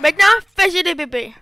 Maintenant, fais des bébés.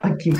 Aqui.